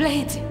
Blade!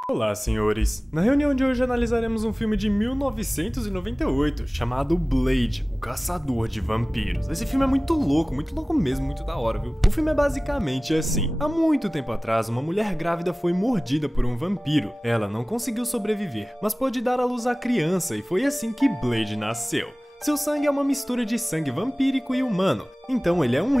Olá, senhores! Na reunião de hoje analisaremos um filme de 1998 chamado Blade, o Caçador de Vampiros. Esse filme é muito louco, muito louco mesmo, muito da hora, viu? O filme é basicamente assim: há muito tempo atrás, uma mulher grávida foi mordida por um vampiro. Ela não conseguiu sobreviver, mas pôde dar à luz à criança e foi assim que Blade nasceu. Seu sangue é uma mistura de sangue vampírico e humano, então ele é um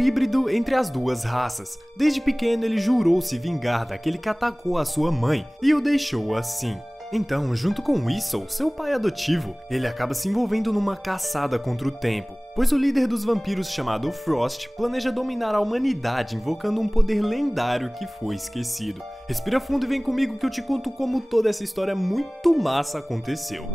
híbrido entre as duas raças. Desde pequeno ele jurou se vingar daquele que atacou a sua mãe e o deixou assim. Então, junto com Whistle, seu pai adotivo, ele acaba se envolvendo numa caçada contra o tempo, pois o líder dos vampiros chamado Frost planeja dominar a humanidade invocando um poder lendário que foi esquecido. Respira fundo e vem comigo que eu te conto como toda essa história muito massa aconteceu.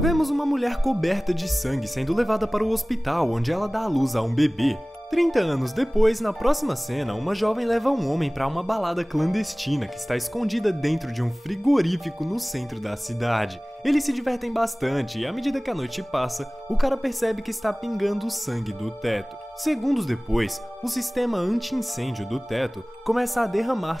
Vemos uma mulher coberta de sangue sendo levada para o hospital onde ela dá à luz a um bebê, 30 anos depois, na próxima cena, uma jovem leva um homem para uma balada clandestina que está escondida dentro de um frigorífico no centro da cidade. Eles se divertem bastante e, à medida que a noite passa, o cara percebe que está pingando sangue do teto. Segundos depois, o sistema anti-incêndio do teto começa a derramar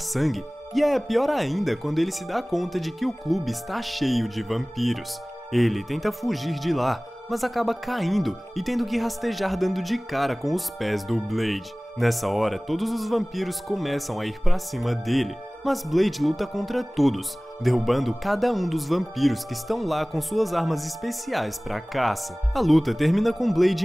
sangue, e é pior ainda quando ele se dá conta de que o clube está cheio de vampiros. Ele tenta fugir de lá, mas acaba caindo e tendo que rastejar dando de cara com os pés do Blade. Nessa hora, todos os vampiros começam a ir para cima dele, mas Blade luta contra todos, derrubando cada um dos vampiros que estão lá com suas armas especiais para caça. A luta termina com Blade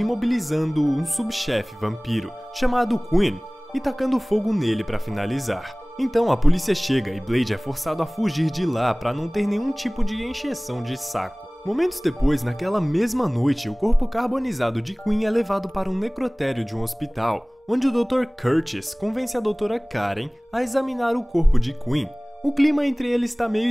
imobilizando um subchefe vampiro, chamado Queen, e tacando fogo nele para finalizar. Então a polícia chega e Blade é forçado a fugir de lá para não ter nenhum tipo de encheção de saco. Momentos depois, naquela mesma noite, o corpo carbonizado de Queen é levado para um necrotério de um hospital, onde o Dr. Curtis convence a doutora Karen a examinar o corpo de Queen. O clima entre eles está meio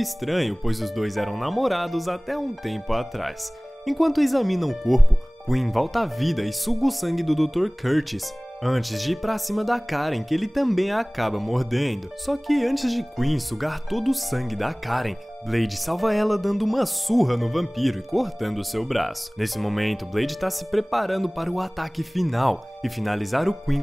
estranho, pois os dois eram namorados até um tempo atrás. Enquanto examinam o corpo, Queen volta à vida e suga o sangue do Dr. Curtis, antes de ir pra cima da Karen, que ele também acaba mordendo. Só que antes de Queen sugar todo o sangue da Karen, Blade salva ela dando uma surra no vampiro e cortando seu braço. Nesse momento, Blade está se preparando para o ataque final e finalizar o Queen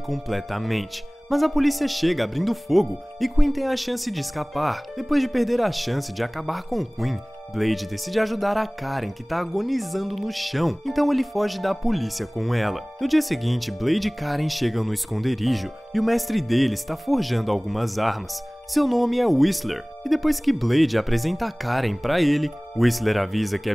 completamente. Mas a polícia chega abrindo fogo e Queen tem a chance de escapar. Depois de perder a chance de acabar com Queen, Blade decide ajudar a Karen, que tá agonizando no chão, então ele foge da polícia com ela. No dia seguinte, Blade e Karen chegam no esconderijo e o mestre deles está forjando algumas armas. Seu nome é Whistler, e depois que Blade apresenta Karen para ele, Whistler avisa que é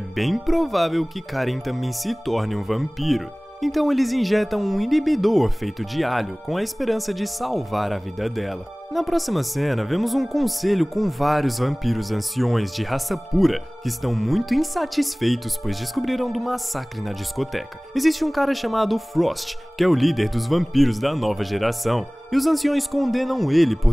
bem provável que Karen também se torne um vampiro. Então eles injetam um inibidor feito de alho com a esperança de salvar a vida dela. Na próxima cena, vemos um conselho com vários vampiros anciões de raça pura que estão muito insatisfeitos pois descobriram do massacre na discoteca. Existe um cara chamado Frost, que é o líder dos vampiros da nova geração, e os anciões condenam ele por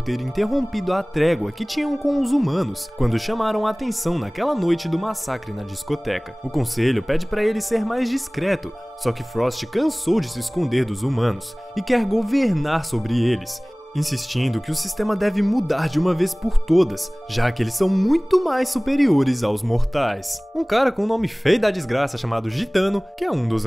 ter interrompido a trégua que tinham com os humanos quando chamaram a atenção naquela noite do massacre na discoteca. O conselho pede para ele ser mais discreto, só que Frost cansou de se esconder dos humanos e quer governar sobre eles insistindo que o sistema deve mudar de uma vez por todas, já que eles são muito mais superiores aos mortais. Um cara com o nome feio da desgraça chamado Gitano, que é um dos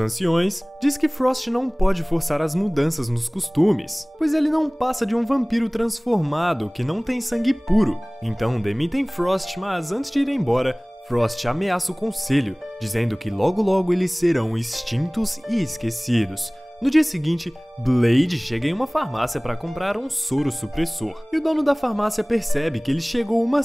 anciões, diz que Frost não pode forçar as mudanças nos costumes, pois ele não passa de um vampiro transformado que não tem sangue puro. Então demitem Frost, mas antes de ir embora, Frost ameaça o conselho, dizendo que logo logo eles serão extintos e esquecidos. No dia seguinte, Blade chega em uma farmácia para comprar um soro supressor, e o dono da farmácia percebe que ele chegou uma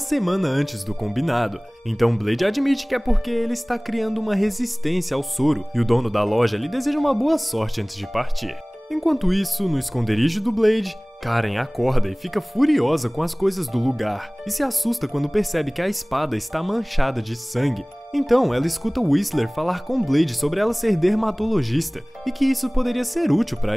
semana antes do combinado. Então Blade admite que é porque ele está criando uma resistência ao soro, e o dono da loja lhe deseja uma boa sorte antes de partir. Enquanto isso, no esconderijo do Blade, Karen acorda e fica furiosa com as coisas do lugar, e se assusta quando percebe que a espada está manchada de sangue. Então, ela escuta Whistler falar com Blade sobre ela ser dermatologista e que isso poderia ser útil para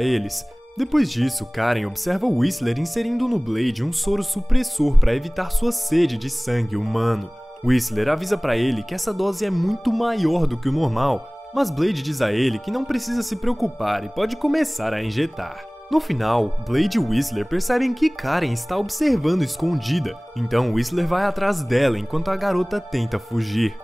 eles. Depois disso, Karen observa Whistler inserindo no Blade um soro supressor para evitar sua sede de sangue humano. Whistler avisa para ele que essa dose é muito maior do que o normal, mas Blade diz a ele que não precisa se preocupar e pode começar a injetar. No final, Blade e Whistler percebem que Karen está observando escondida, então Whistler vai atrás dela enquanto a garota tenta fugir.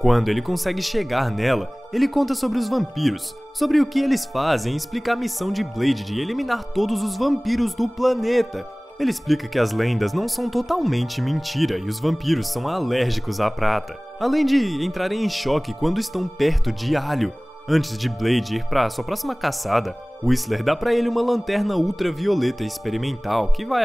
Quando ele consegue chegar nela, ele conta sobre os vampiros, sobre o que eles fazem e explica a missão de Blade de eliminar todos os vampiros do planeta. Ele explica que as lendas não são totalmente mentira e os vampiros são alérgicos à prata, além de entrarem em choque quando estão perto de alho. Antes de Blade ir para sua próxima caçada, Whistler dá para ele uma lanterna ultravioleta experimental que vai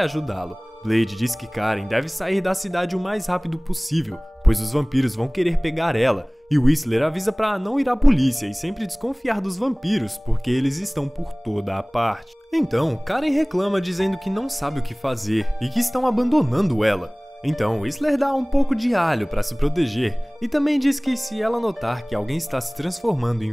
ajudá-lo. Blade diz que Karen deve sair da cidade o mais rápido possível, pois os vampiros vão querer pegar ela, e Whistler avisa para não ir à polícia e sempre desconfiar dos vampiros, porque eles estão por toda a parte. Então, Karen reclama dizendo que não sabe o que fazer e que estão abandonando ela. Então, Whistler dá um pouco de alho para se proteger e também diz que se ela notar que alguém está se transformando em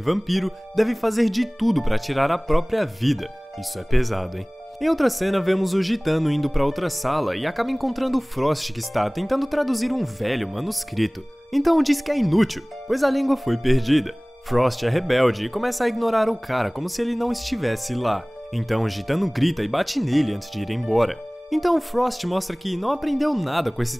vampiro, deve fazer de tudo para tirar a própria vida. Isso é pesado, hein? Em outra cena, vemos o Gitano indo para outra sala e acaba encontrando Frost que está tentando traduzir um velho manuscrito. Então diz que é inútil, pois a língua foi perdida. Frost é rebelde e começa a ignorar o cara como se ele não estivesse lá. Então o Gitano grita e bate nele antes de ir embora. Então Frost mostra que não aprendeu nada com esse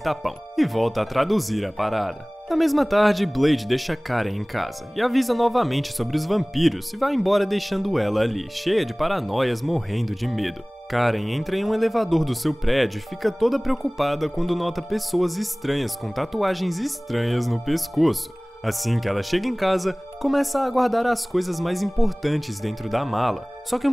tapão e volta a traduzir a parada. Na mesma tarde, Blade deixa Karen em casa e avisa novamente sobre os vampiros e vai embora deixando ela ali, cheia de paranoias, morrendo de medo. Karen entra em um elevador do seu prédio e fica toda preocupada quando nota pessoas estranhas com tatuagens estranhas no pescoço. Assim que ela chega em casa, começa a guardar as coisas mais importantes dentro da mala. Só que um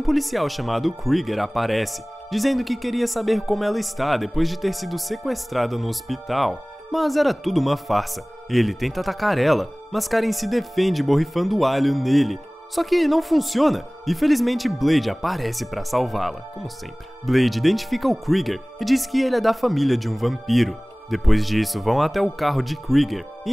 policial chamado Krieger aparece, dizendo que queria saber como ela está depois de ter sido sequestrada no hospital. Mas era tudo uma farsa. Ele tenta atacar ela, mas Karen se defende borrifando alho nele. Só que não funciona, e felizmente Blade aparece para salvá-la, como sempre. Blade identifica o Krieger e diz que ele é da família de um vampiro. Depois disso, vão até o carro de Krieger e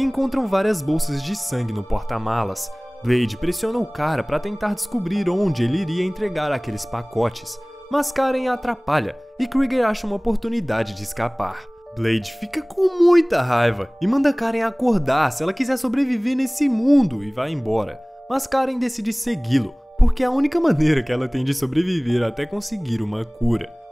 encontram várias bolsas de sangue no porta-malas. Blade pressiona o cara para tentar descobrir onde ele iria entregar aqueles pacotes, mas Karen atrapalha e Krieger acha uma oportunidade de escapar. Blade fica com muita raiva e manda Karen acordar se ela quiser sobreviver nesse mundo e vai embora. Mas Karen decide segui-lo, porque é a única maneira que ela tem de sobreviver até conseguir uma cura.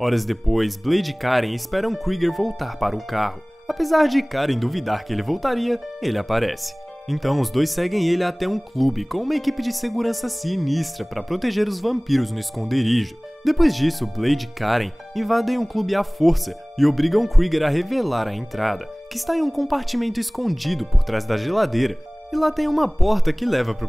Horas depois, Blade e Karen esperam Krieger voltar para o carro. Apesar de Karen duvidar que ele voltaria, ele aparece. Então os dois seguem ele até um clube com uma equipe de segurança sinistra para proteger os vampiros no esconderijo. Depois disso, Blade e Karen invadem um clube à força e obrigam Krieger a revelar a entrada, que está em um compartimento escondido por trás da geladeira. E lá tem uma porta que leva para o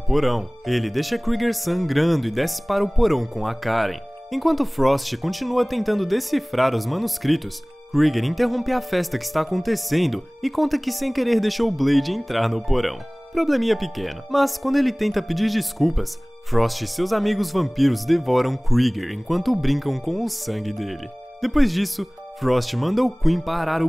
porão. Ele deixa Krieger sangrando e desce para o porão com a Karen. Enquanto Frost continua tentando decifrar os manuscritos, Krieger interrompe a festa que está acontecendo e conta que sem querer deixou Blade entrar no porão. Probleminha pequeno, mas quando ele tenta pedir desculpas, Frost e seus amigos vampiros devoram Krieger enquanto brincam com o sangue dele. Depois disso, Frost manda o Queen parar o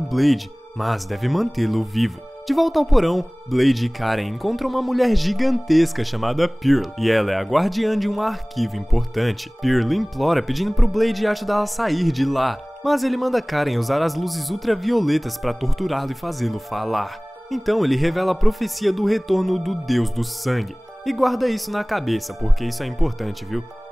Blade, mas deve mantê-lo vivo. De volta ao porão, Blade e Karen encontram uma mulher gigantesca chamada Pearl, e ela é a guardiã de um arquivo importante. Pearl implora pedindo pro Blade ajudá-la a sair de lá, mas ele manda Karen usar as luzes ultravioletas para torturá-lo e fazê-lo falar. Então ele revela a profecia do retorno do Deus do Sangue, e guarda isso na cabeça, porque isso é importante, viu?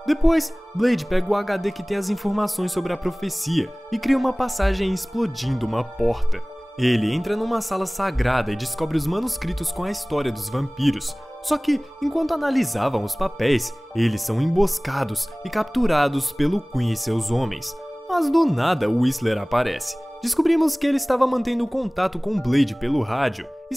Depois, Blade pega o HD que tem as informações sobre a profecia e cria uma passagem explodindo uma porta. Ele entra numa sala sagrada e descobre os manuscritos com a história dos vampiros. Só que, enquanto analisavam os papéis, eles são emboscados e capturados pelo Queen e seus homens. Mas do nada, Whistler aparece. Descobrimos que ele estava mantendo contato com Blade pelo rádio e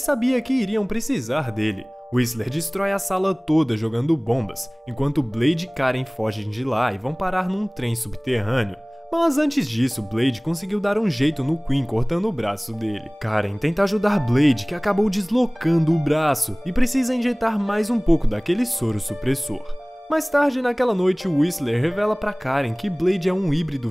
sabia que iriam precisar dele. Whistler destrói a sala toda jogando bombas, enquanto Blade e Karen fogem de lá e vão parar num trem subterrâneo. Mas antes disso, Blade conseguiu dar um jeito no Queen cortando o braço dele. Karen tenta ajudar Blade, que acabou deslocando o braço e precisa injetar mais um pouco daquele soro supressor. Mais tarde naquela noite, Whistler revela para Karen que Blade é um híbrido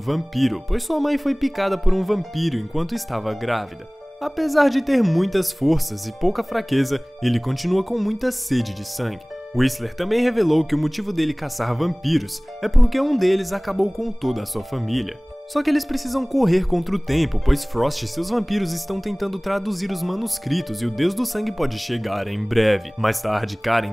vampiro, pois sua mãe foi picada por um vampiro enquanto estava grávida. Apesar de ter muitas forças e pouca fraqueza, ele continua com muita sede de sangue. Whistler também revelou que o motivo dele caçar vampiros é porque um deles acabou com toda a sua família. Só que eles precisam correr contra o tempo, pois Frost e seus vampiros estão tentando traduzir os manuscritos e o Deus do Sangue pode chegar em breve. Mais tarde, Karen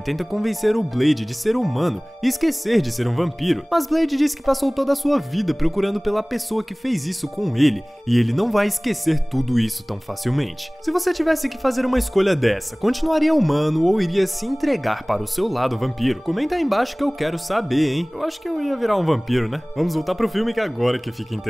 tenta convencer o Blade de ser humano e esquecer de ser um vampiro, mas Blade diz que passou toda a sua vida procurando pela pessoa que fez isso com ele e ele não vai esquecer tudo isso tão facilmente. Se você tivesse que fazer uma escolha dessa, continuaria humano ou iria se entregar para o seu lado vampiro? Comenta aí embaixo que eu quero saber, hein? Eu acho que eu ia virar um vampiro, né? Vamos voltar pro filme que agora que fica interessante.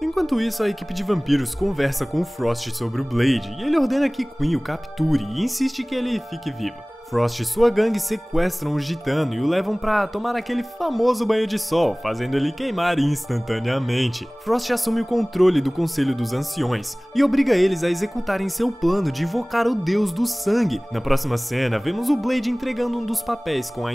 Enquanto isso, a equipe de vampiros conversa com o Frost sobre o Blade e ele ordena que Queen o capture e insiste que ele fique vivo. Frost e sua gangue sequestram o gitano e o levam para tomar aquele famoso banho de sol, fazendo ele queimar instantaneamente. Frost assume o controle do Conselho dos Anciões e obriga eles a executarem seu plano de invocar o Deus do Sangue. Na próxima cena, vemos o Blade entregando um dos papéis com a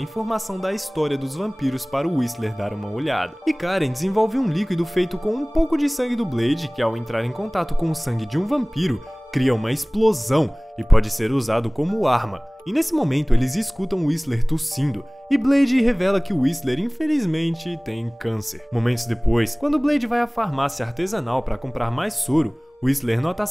informação da história dos vampiros para o Whistler dar uma olhada. E Karen desenvolve um líquido feito com um pouco de sangue do Blade, que ao entrar em contato com o sangue de um vampiro, cria uma explosão e pode ser usado como arma. E nesse momento eles escutam Whistler tossindo, e Blade revela que Whistler infelizmente tem câncer. Momentos depois, quando Blade vai à farmácia artesanal para comprar mais soro, Whistler nota as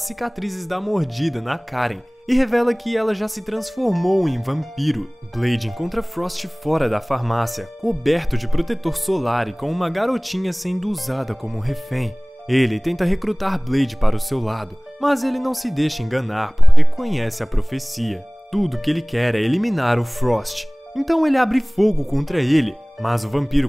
cicatrizes da mordida na Karen e revela que ela já se transformou em vampiro. Blade encontra Frost fora da farmácia, coberto de protetor solar e com uma garotinha sendo usada como refém. Ele tenta recrutar Blade para o seu lado, mas ele não se deixa enganar porque conhece a profecia. Tudo que ele quer é eliminar o Frost. Então ele abre fogo contra ele, mas o vampiro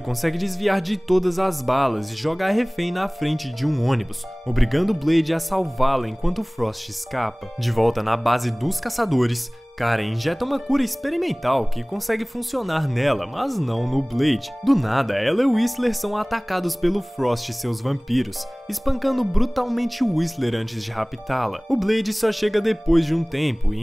consegue desviar de todas as balas e joga a refém na frente de um ônibus, obrigando Blade a salvá-la enquanto Frost escapa. De volta na base dos caçadores, Karen injeta uma cura experimental que consegue funcionar nela, mas não no Blade. Do nada, ela e Whistler são atacados pelo Frost e seus vampiros, espancando brutalmente Whistler antes de raptá-la. O Blade só chega depois de um tempo e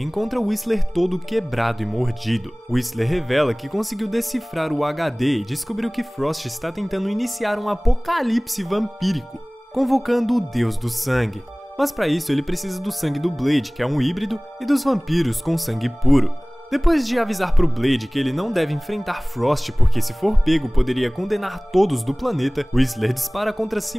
encontra Whistler todo quebrado e mordido. Whistler revela que conseguiu decifrar o HD e descobriu que Frost está tentando iniciar um apocalipse vampírico, convocando o Deus do Sangue mas para isso ele precisa do sangue do Blade, que é um híbrido, e dos vampiros com sangue puro. Depois de avisar pro Blade que ele não deve enfrentar Frost porque se for pego poderia condenar todos do planeta, Whistler dispara contra si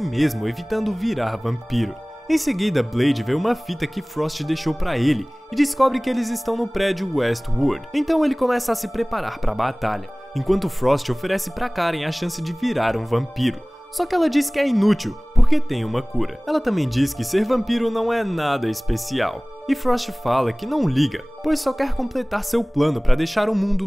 mesmo, evitando virar vampiro. Em seguida, Blade vê uma fita que Frost deixou para ele e descobre que eles estão no prédio Westwood. Então ele começa a se preparar para a batalha, enquanto Frost oferece para Karen a chance de virar um vampiro. Só que ela diz que é inútil, porque tem uma cura. Ela também diz que ser vampiro não é nada especial. E Frost fala que não liga, pois só quer completar seu plano para deixar o mundo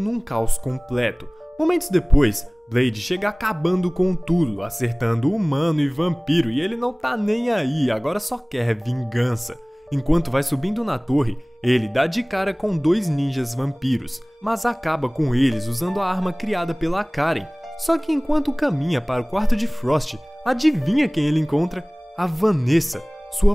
num caos completo. Momentos depois, Blade chega acabando com tudo, acertando humano e vampiro, e ele não tá nem aí, agora só quer vingança. Enquanto vai subindo na torre, ele dá de cara com dois ninjas vampiros, mas acaba com eles usando a arma criada pela Karen, só que enquanto caminha para o quarto de Frost, adivinha quem ele encontra? A Vanessa, sua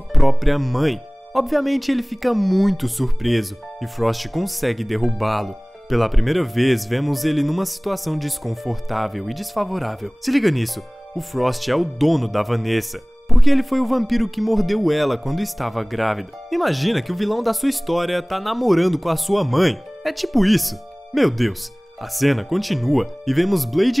própria mãe. Obviamente ele fica muito surpreso e Frost consegue derrubá-lo. Pela primeira vez, vemos ele numa situação desconfortável e desfavorável. Se liga nisso, o Frost é o dono da Vanessa, porque ele foi o vampiro que mordeu ela quando estava grávida. Imagina que o vilão da sua história tá namorando com a sua mãe. É tipo isso. Meu Deus, a cena continua e vemos Blade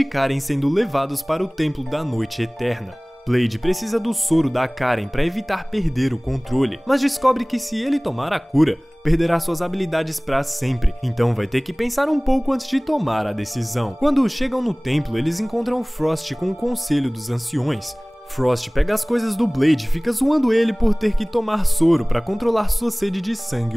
e Karen sendo levados para o Templo da Noite Eterna. Blade precisa do soro da Karen para evitar perder o controle, mas descobre que se ele tomar a cura, perderá suas habilidades para sempre, então vai ter que pensar um pouco antes de tomar a decisão. Quando chegam no templo, eles encontram Frost com o Conselho dos Anciões, Frost pega as coisas do Blade e fica zoando ele por ter que tomar soro para controlar sua sede de sangue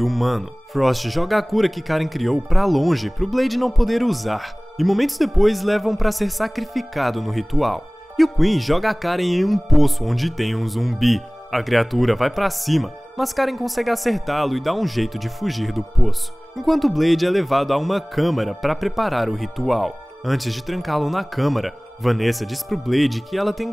humano. Frost joga a cura que Karen criou para longe para o Blade não poder usar, e momentos depois levam para ser sacrificado no ritual. E o Queen joga a Karen em um poço onde tem um zumbi. A criatura vai para cima, mas Karen consegue acertá-lo e dá um jeito de fugir do poço, enquanto Blade é levado a uma câmara para preparar o ritual. Antes de trancá-lo na câmara, Vanessa diz pro Blade que ela tem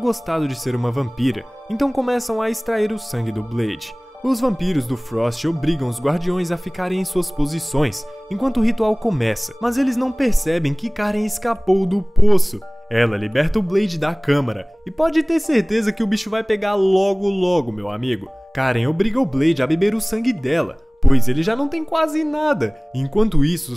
gostado de ser uma vampira, então começam a extrair o sangue do Blade. Os vampiros do Frost obrigam os guardiões a ficarem em suas posições enquanto o ritual começa, mas eles não percebem que Karen escapou do poço. Ela liberta o Blade da câmara e pode ter certeza que o bicho vai pegar logo logo, meu amigo. Karen obriga o Blade a beber o sangue dela, pois ele já não tem quase nada. Enquanto isso, o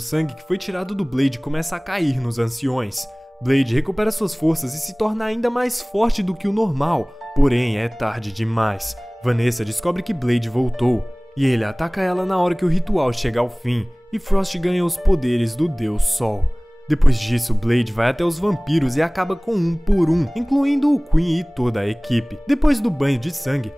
sangue que foi tirado do Blade começa a cair nos anciões. Blade recupera suas forças e se torna ainda mais forte do que o normal, porém é tarde demais. Vanessa descobre que Blade voltou e ele ataca ela na hora que o ritual chega ao fim e Frost ganha os poderes do Deus Sol. Depois disso, Blade vai até os vampiros e acaba com um por um, incluindo o Queen e toda a equipe. Depois do banho de sangue,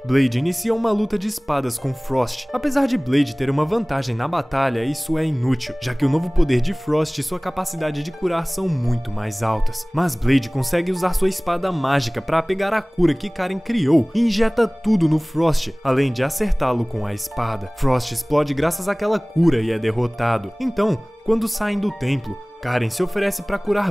Blade inicia uma luta de espadas com Frost. Apesar de Blade ter uma vantagem na batalha, isso é inútil, já que o novo poder de Frost e sua capacidade de curar são muito mais altas. Mas Blade consegue usar sua espada mágica para pegar a cura que Karen criou e injeta tudo no Frost, além de acertá-lo com a espada. Frost explode graças àquela cura e é derrotado. Então, quando saem do templo, Karen se oferece para curar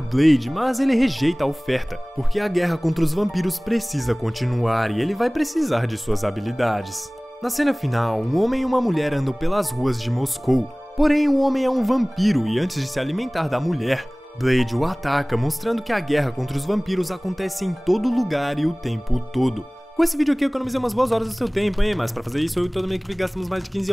Blade, mas ele rejeita a oferta, porque a guerra contra os vampiros precisa continuar e ele vai precisar de suas habilidades. Na cena final, um homem e uma mulher andam pelas ruas de Moscou, porém o homem é um vampiro e antes de se alimentar da mulher, Blade o ataca, mostrando que a guerra contra os vampiros acontece em todo lugar e o tempo todo. Com esse vídeo aqui eu economizei umas boas horas do seu tempo, hein? Mas pra fazer isso eu e toda a minha equipe gastamos mais de 15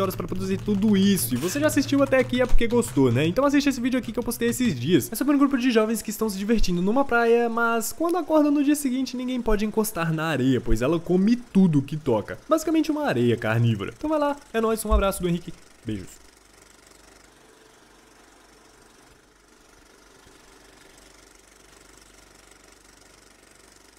horas pra produzir tudo isso. E você já assistiu até aqui é porque gostou, né? Então assiste esse vídeo aqui que eu postei esses dias. É sobre um grupo de jovens que estão se divertindo numa praia, mas quando acordam no dia seguinte ninguém pode encostar na areia, pois ela come tudo que toca. Basicamente uma areia carnívora. Então vai lá, é nóis, um abraço do Henrique, beijos.